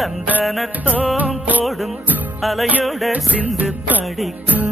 சந்தனத்தோம் போடும் அலையோட சிந்து படிக்கும்.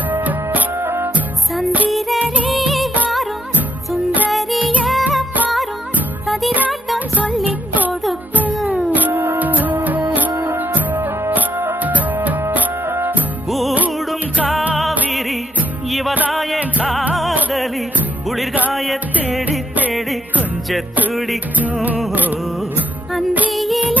நெஞ்ச துடிக்கும் அந்தியில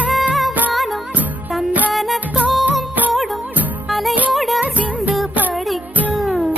வானம் தந்தனத்தோம் போடும் அலையோட சிந்து படிக்கும்.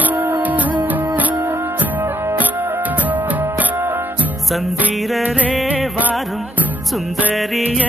சந்திரரே வாரும் சுந்தரிய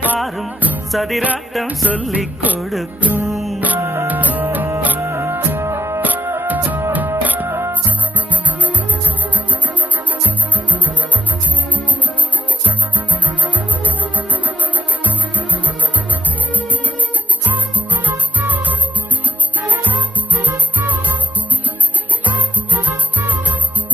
பாரும் சதிராட்டம் சொல்லிக் கொடுக்கும்.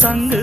சங்கு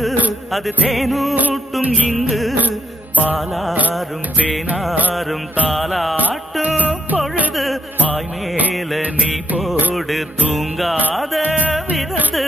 அது தேனூட்டும் இங்கு. பாலாரும் பேனாரும் தாலாட்டும் பொழுது பாய் மேல நீ போடு தூங்காத விருந்து.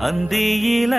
அந்தியில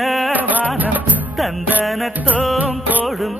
வானம் தந்தனத்தோம் போடும்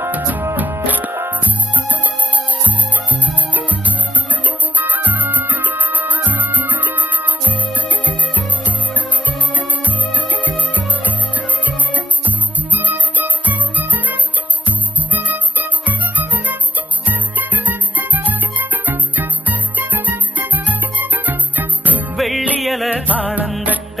வெள்ளியல தாளந்தட்ட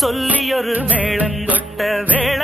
சொல்லியொரு மேளங்கொட்ட வேள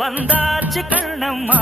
வந்தாச்சு கண்ணம்மா.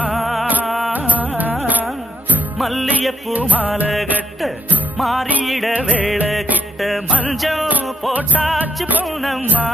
மல்லியப்பூ மாலை கட்ட மாறியிட வேள கிட்ட மஞ்சள் போட்டாச்சு பொண்ணம்மா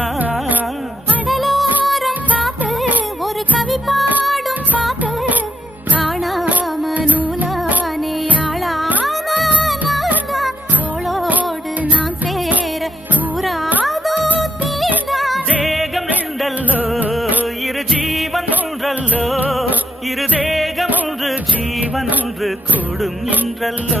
ஜீவன் ஒன்று கூடும் இன்றல்லோ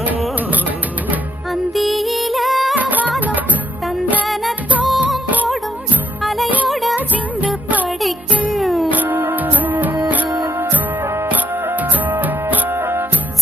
அந்தியில வானம் தந்தனத்தோம் போடும் அலையோட சிந்து படிக்கும்.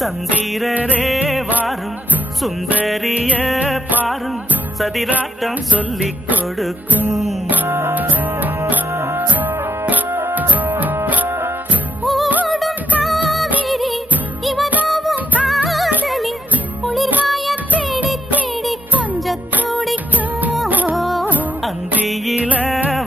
சந்திரரே வாரும் சுந்தரிய பாரும் சதிராட்டம் சொல்லிக் கொடுக்கும். அந்தியில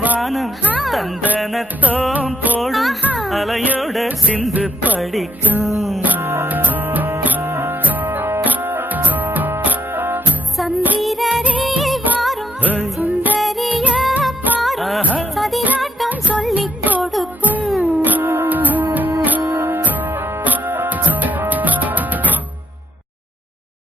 வானம் ஆ. தந்தனத்தோம் போடும். அலையோட சிந்து படிக்கும்